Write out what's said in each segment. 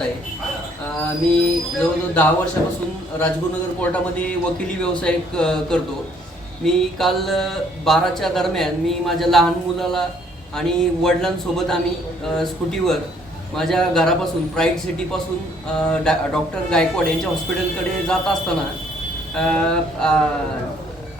आहे मी जवळजवळ दहा वर्षापासून राजगुरुनगर कोर्टामध्ये वकिली व्यवसाय करतो. मी काल बाराच्या दरम्यान मी माझ्या लहान मुलाला आणि वडिलांसोबत आम्ही स्कूटीवर माझ्या घरापासून प्राईड सिटीपासून डा डॉक्टर गायकवाड यांच्या हॉस्पिटलकडे जात असताना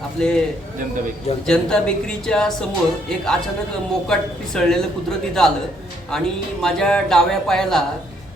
आपले जनता बँक जनता बेकरीच्या समोर एक अचानक मोकाट पिसळलेलं कुत्रं तिथं आलं आणि माझ्या डाव्या पायाला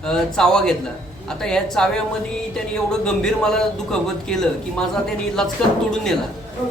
चावा घेतला. आता या चाव्यामध्ये त्यांनी एवढं गंभीर मला दुखापत केलं की माझा त्यांनी लचकन तोडून नेला.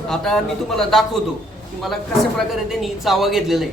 आता मी तुम्हाला दाखवतो की मला कशा प्रकारे त्यांनी चावा घेतलेला आहे.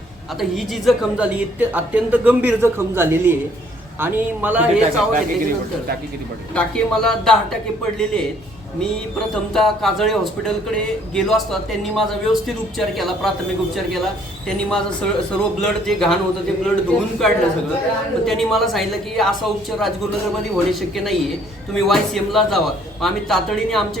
आता ही जी जखम झाली ही ते- अत्यंत गंभीर जखम झालेली आहे. आणि मला हे चावा टाकी किती घेतल्याच्या पडली? नंतर टाकी किती पडली? टाके मला दहा टाके पडलेले आहेत. मी प्रथमतः काजळे हॉस्पिटलकडे गेलो असता त्यांनी माझा व्यवस्थित उपचार केला प्राथमिक उपचार केला. त्यांनी माझं सर्व ब्लड जे घाण होतं ते ब्लड धुवून काढलं सगळं. पण त्यांनी मला सांगितलं की असा उपचार राजगुरुनगरमध्ये होणे शक्य नाही आहे तुम्ही वाय सी एमला जावा. आम्ही तातडीने आमचे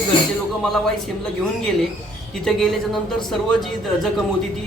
घरचे लोक मला वाय सी एमला घेऊन गेले. तिथे गेल्याच्यानंतर सर्व जी जखम होती ती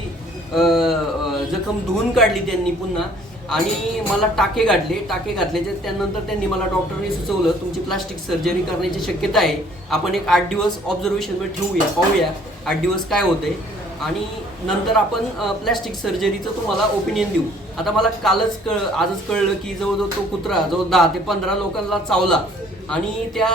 जखम धुवून काढली त्यांनी पुन्हा. आणि मला टाके गाठले टाके घातल्याचे त्यानंतर त्यांनी मला डॉक्टरने सुचवलं तुमची प्लास्टिक सर्जरी करण्याची शक्यता आहे. आपण एक आठ दिवस ऑब्झर्वेशनवर ठेवूया पाहूया आठ दिवस काय होते आणि नंतर आपण प्लॅस्टिक सर्जरीचं तुम्हाला ओपिनियन देऊ. आता मला कालच कळ आजच कळलं की जवळजवळ तो कुत्रा जवळ दहा ते पंधरा लोकांना चावला. आणि त्या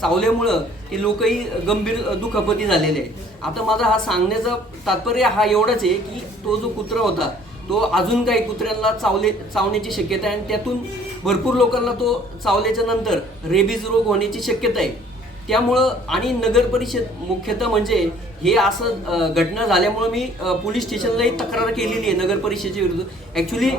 चावल्यामुळं ते लोकही गंभीर दुखापती झालेले आहे आता माझा हा सांगण्याचा तात्पर्य हा एवढाच आहे की तो जो कुत्रा होता तो अजून काही कुत्र्यांना चावले चावण्याची शक्यता आहे आणि त्यातून भरपूर लोकांना तो चावल्याच्या नंतर रेबीज रोग होण्याची शक्यता आहे. त्यामुळं आणि नगर परिषद मुख्यतः म्हणजे हे असं घटना झाल्यामुळं मी पोलीस स्टेशनलाही तक्रार केलेली आहे नगर परिषदेच्या विरुद्ध. ॲक्च्युली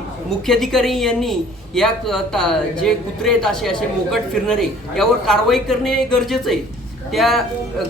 मुख्याधिकारी यांनी या ता- जे कुत्रे आहेत असे असे मोकट फिरणारे यावर कारवाई करणे गरजेचं आहे. त्या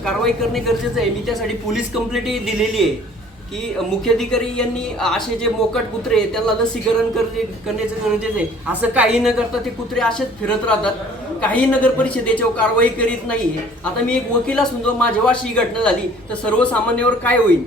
कारवाई करणे गरजेचं आहे. मी त्यासाठी पोलीस कंप्लेंटही दिलेली आहे. की मुख्याधिकारी यांनी असे जे मोकट कुत्रे त्यांना लसीकरण करणे गरजेचे आहे. असं काही न करता ते कुत्रे असेच फिरत राहतात. काही नगर परिषद कारवाई करीत नाही आता मी एक वकील असून माझ्यावाशी माझ्यावर घटना झाली तर सर्वसामान्यावर काय होईल?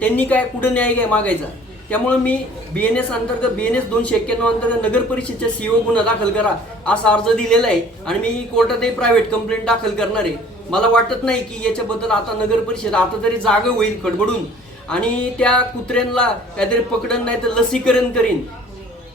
त्यांनी काय कुठं न्याय काय मागायचा? त्यामुळे मी बी एन एस अंतर्गत बी एन एस दोनशे एक्क्याण्णव अंतर्गत नगर परिषदच्या सीओ गुन्हा दाखल करा असा अर्ज दिलेला आहे. आणि मी कोर्टातही प्रायव्हेट कंप्लेंट दाखल करणार आहे. मला वाटत नाही की याच्याबद्दल आता नगर परिषद आता तरी जागा होईल खडबडून. आणि त्या कुत्र्यांना काहीतरी पकडन नाही तर लसीकरण करीन.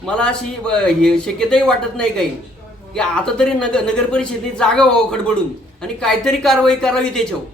मला अशी हे शक्यताही वाटत नाही काही. की आता तरी नगर नगर परिषदेची जागा व्हावं खडबडून आणि काहीतरी कारवाई करावी त्याच्यावर.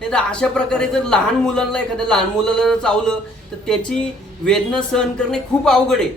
नाही तर अशा प्रकारे जर लहान मुलांना एखाद्या लहान मुलाला जर चावलं तर त्याची वेदना सहन करणे खूप अवघड आहे.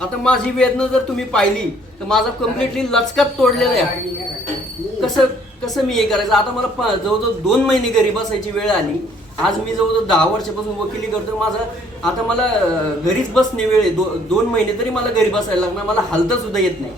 आता माझी वेदना जर तुम्ही पाहिली तर माझा कम्प्लिटली लचकात तोडलेला आहे. कसं कसं मी हे करायचं? आता मला प- जवळजवळ दोन महिने घरी बसायची वेळ आली. आज मी जवळजवळ दहा वर्षापासून वकिली करतो माझा आता मला घरीच बसणे वेळ आहे. दो, दोन महिने तरी मला घरी बसायला लागणार. मला हालता सुद्धा येत नाही.